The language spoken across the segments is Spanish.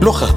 Loja,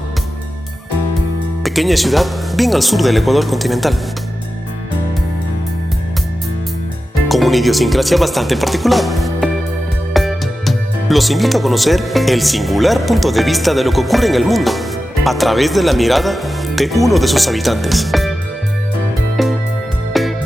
pequeña ciudad bien al sur del Ecuador continental, con una idiosincrasia bastante particular. Los invito a conocer el singular punto de vista de lo que ocurre en el mundo a través de la mirada de uno de sus habitantes.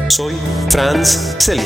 Soy Franz Selly.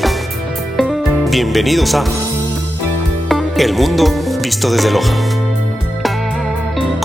Bienvenidos a El Mundo Visto desde Loja.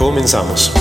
Comenzamos.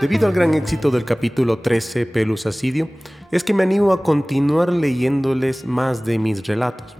Debido al gran éxito del capítulo 13, Pelus Asidio, es que me animo a continuar leyéndoles más de mis relatos.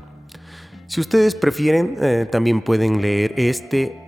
Si ustedes prefieren, eh, también pueden leer este,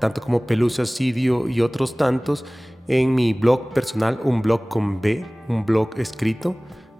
tanto como Pelus Asidio y otros tantos, en mi blog personal, un blog con B, un blog escrito.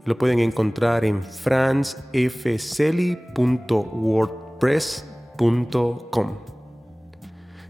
Lo pueden encontrar en franzfceli.wordpress.com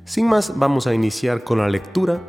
sin más, vamos a iniciar con la lectura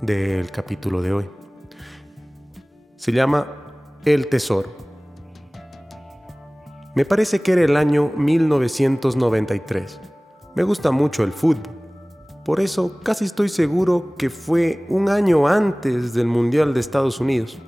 del capítulo de hoy. Se llama El Tesoro. Me parece que era el año 1993. Me gusta mucho el fútbol. Por eso casi estoy seguro que fue un año antes del Mundial de Estados Unidos.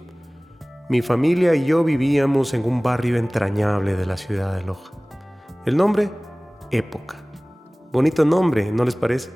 Mi familia y yo vivíamos en un barrio entrañable de la ciudad de Loja. El nombre época. Bonito nombre, ¿no les parece?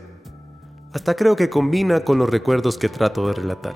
Hasta creo que combina con los recuerdos que trato de relatar.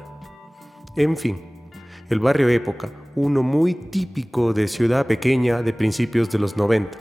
En fin, el barrio época, uno muy típico de ciudad pequeña de principios de los 90,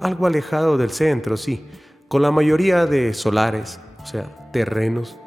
algo alejado del centro, sí, con la mayoría de solares, o sea, terrenos,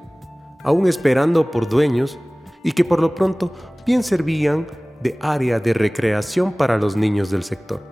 aún esperando por dueños y que por lo pronto bien servían de área de recreación para los niños del sector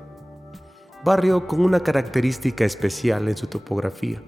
barrio con una característica especial en su topografía,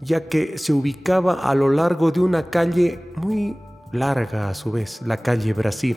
ya que se ubicaba a lo largo de una calle muy larga a su vez, la calle Brasil.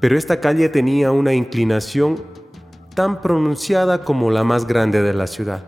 Pero esta calle tenía una inclinación tan pronunciada como la más grande de la ciudad,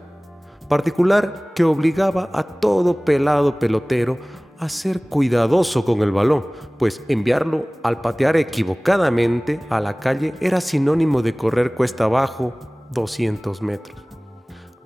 particular que obligaba a todo pelado pelotero a ser cuidadoso con el balón, pues enviarlo al patear equivocadamente a la calle era sinónimo de correr cuesta abajo 200 metros,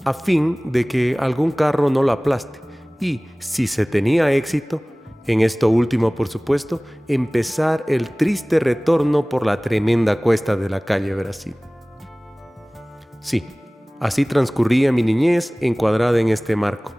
a fin de que algún carro no lo aplaste y, si se tenía éxito, en esto último por supuesto, empezar el triste retorno por la tremenda cuesta de la calle Brasil. Sí, así transcurría mi niñez encuadrada en este marco.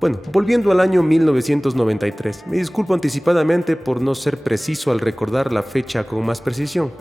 Bueno, volviendo al año 1993, me disculpo anticipadamente por no ser preciso al recordar la fecha con más precisión.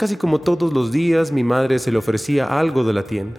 Casi como todos los días mi madre se le ofrecía algo de la tienda,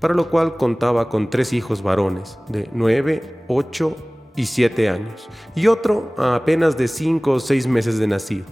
para lo cual contaba con tres hijos varones de 9, 8 y 7 años, y otro a apenas de 5 o 6 meses de nacido,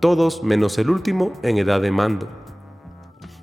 todos menos el último en edad de mando.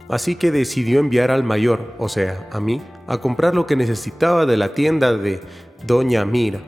Así que decidió enviar al mayor, o sea, a mí, a comprar lo que necesitaba de la tienda de Doña Mira.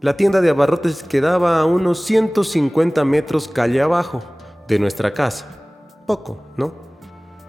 La tienda de abarrotes quedaba a unos 150 metros calle abajo de nuestra casa poco, ¿no?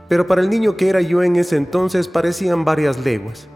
Pero para el niño que era yo en ese entonces parecían varias leguas.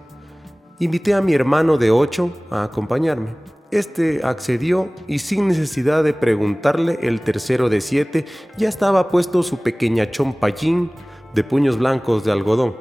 Invité a mi hermano de ocho a acompañarme. Este accedió y sin necesidad de preguntarle, el tercero de siete ya estaba puesto su pequeña chompallín de puños blancos de algodón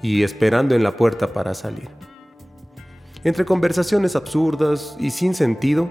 y esperando en la puerta para salir. Entre conversaciones absurdas y sin sentido,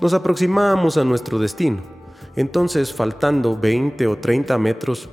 nos aproximábamos a nuestro destino entonces, faltando 20 o 30 metros,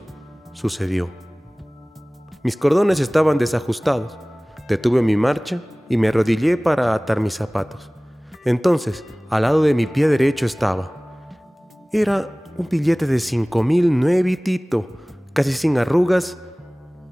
sucedió. Mis cordones estaban desajustados. Detuve mi marcha y me arrodillé para atar mis zapatos. Entonces, al lado de mi pie derecho estaba. Era un billete de cinco mil nuevitito, casi sin arrugas,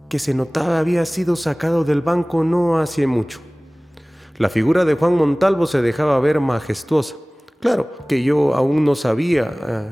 que se notaba había sido sacado del banco no hace mucho. La figura de Juan Montalvo se dejaba ver majestuosa. Claro que yo aún no sabía ah,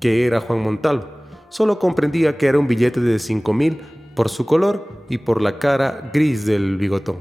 que era Juan Montalvo, solo comprendía que era un billete de cinco mil por su color y por la cara gris del bigotón.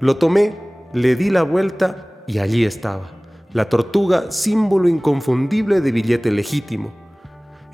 Lo tomé, le di la vuelta y allí estaba, la tortuga, símbolo inconfundible de billete legítimo.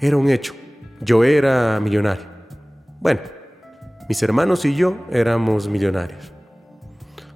Era un hecho, yo era millonario. Bueno, mis hermanos y yo éramos millonarios.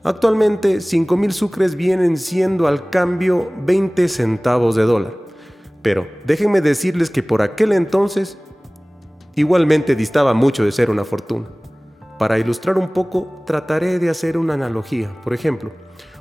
Actualmente 5.000 sucres vienen siendo al cambio 20 centavos de dólar. Pero déjenme decirles que por aquel entonces igualmente distaba mucho de ser una fortuna. Para ilustrar un poco, trataré de hacer una analogía. Por ejemplo,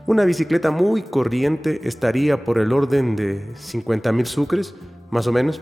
una bicicleta muy corriente estaría por el orden de 50.000 sucres, más o menos.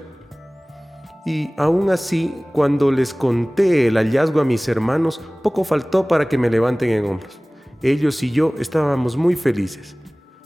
Y aún así, cuando les conté el hallazgo a mis hermanos, poco faltó para que me levanten en hombros. Ellos y yo estábamos muy felices.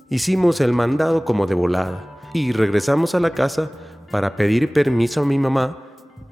Hicimos el mandado como de volada y regresamos a la casa para pedir permiso a mi mamá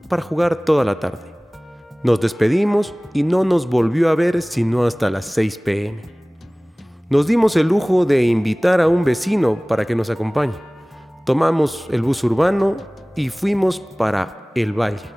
para jugar toda la tarde. Nos despedimos y no nos volvió a ver sino hasta las 6 pm. Nos dimos el lujo de invitar a un vecino para que nos acompañe. Tomamos el bus urbano y fuimos para el valle,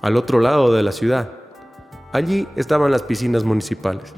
al otro lado de la ciudad. Allí estaban las piscinas municipales.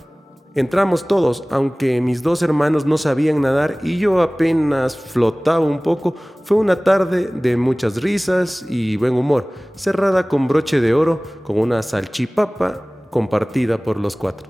Entramos todos, aunque mis dos hermanos no sabían nadar y yo apenas flotaba un poco. Fue una tarde de muchas risas y buen humor, cerrada con broche de oro, con una salchipapa compartida por los cuatro.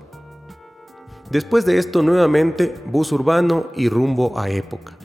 Después de esto nuevamente bus urbano y rumbo a época.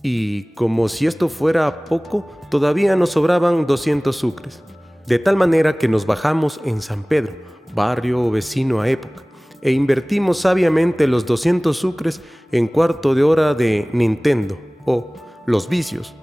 Y como si esto fuera poco, todavía nos sobraban 200 sucres. De tal manera que nos bajamos en San Pedro, barrio vecino a época e invertimos sabiamente los 200 sucres en cuarto de hora de Nintendo o los vicios,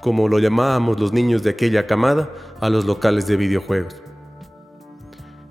como lo llamábamos los niños de aquella camada a los locales de videojuegos.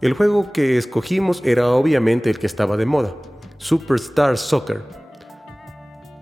El juego que escogimos era obviamente el que estaba de moda, Superstar Soccer.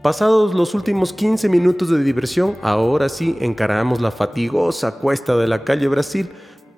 Pasados los últimos 15 minutos de diversión, ahora sí encaramos la fatigosa cuesta de la calle Brasil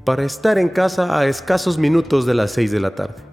para estar en casa a escasos minutos de las 6 de la tarde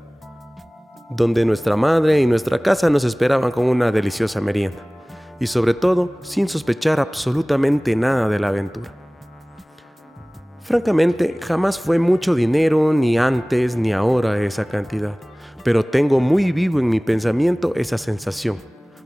donde nuestra madre y nuestra casa nos esperaban con una deliciosa merienda, y sobre todo sin sospechar absolutamente nada de la aventura. Francamente, jamás fue mucho dinero, ni antes ni ahora esa cantidad, pero tengo muy vivo en mi pensamiento esa sensación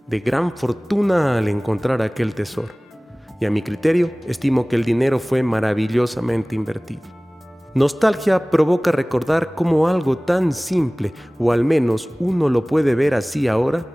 de gran fortuna al encontrar aquel tesoro, y a mi criterio estimo que el dinero fue maravillosamente invertido. Nostalgia provoca recordar cómo algo tan simple, o al menos uno lo puede ver así ahora,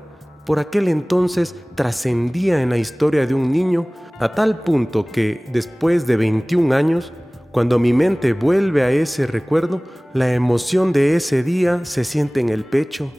por aquel entonces trascendía en la historia de un niño a tal punto que después de 21 años, cuando mi mente vuelve a ese recuerdo, la emoción de ese día se siente en el pecho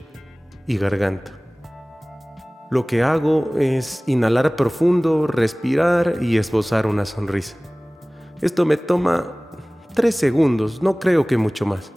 y garganta. Lo que hago es inhalar profundo, respirar y esbozar una sonrisa. Esto me toma tres segundos, no creo que mucho más.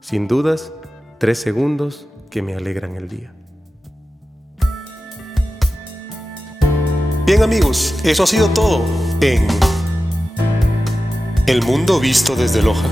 Sin dudas, tres segundos que me alegran el día. Bien amigos, eso ha sido todo en El Mundo Visto desde Loja.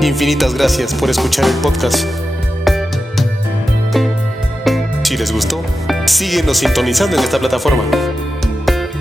Infinitas gracias por escuchar el podcast. Si les gustó, síguenos sintonizando en esta plataforma.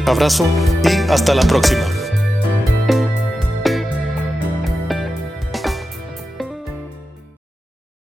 Abrazo y hasta la próxima.